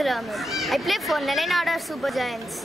I play for Nellai Nadar Super Giants.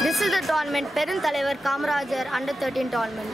This is the tournament Perunthalavar Kamarajar Under 13 tournament.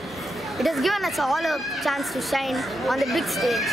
It has given us all a chance to shine on the big stage.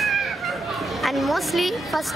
And mostly, first,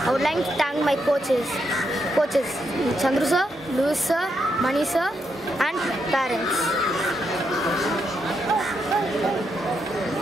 I would like to thank my coaches. Coaches Chandru sir, Louis sir, Mani sir, and parents.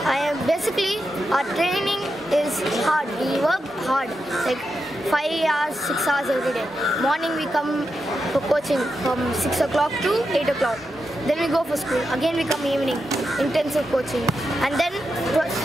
I am basically our training is hard. We work hard, like five hours, six hours every day. Morning we come for coaching from six o'clock to eight o'clock. Then we go for school. Again we come evening, intensive coaching, and then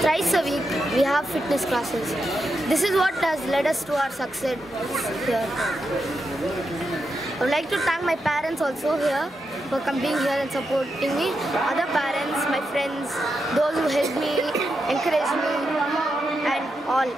thrice a week we have fitness classes. This is what has led us to our success here. I would like to thank my parents also here for coming here and supporting me. Other parents, my friends, those who helped me, encouraged me, all.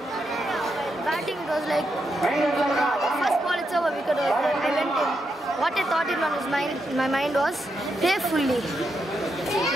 Batting it was like uh, first ball itself over, wicket was there. I went in. What I thought in my mind, in my mind was play fully.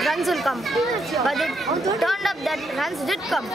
Runs will come. But it turned up that runs did come.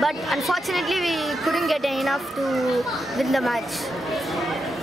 But unfortunately we couldn't get enough to win the match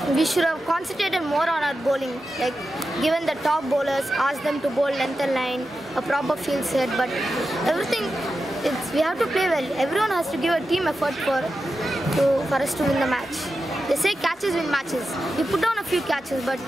we should have concentrated more on our bowling. Like given the top bowlers, ask them to bowl length and line, a proper field set. But everything, it's have to play well. Everyone has to give a team effort for to for us to win the match. They say catches win matches. We put down a few catches, but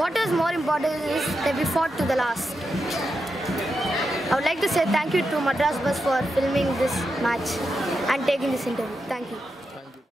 what is more important is that we fought to the last. I would like to say thank you to Madraz Buzz for filming this match and taking this interview. Thank you.